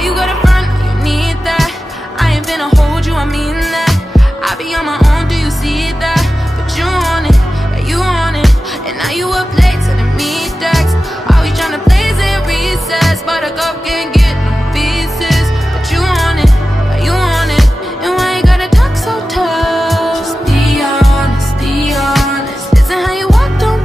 Why you gotta front? You need that. I ain't finna hold you, I mean that. I be on my own, do you see that? But you on it, yeah, you on it. And now you up late to the meet decks. Always tryna blaze in recess, but a cup can't get no pieces. But you on it, yeah, you on it. And why you gotta talk so tough? Just be honest, be honest. Isn't how you walk, don't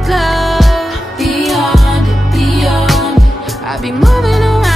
bluff. Be on it, be on it. I be moving around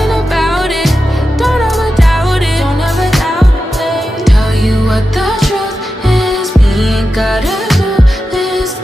ain't about it. Don't ever doubt it. Don't ever doubt it. babe. Tell you what the truth is, we ain't gotta do this.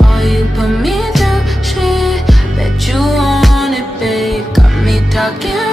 Got me talking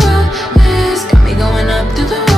going up through the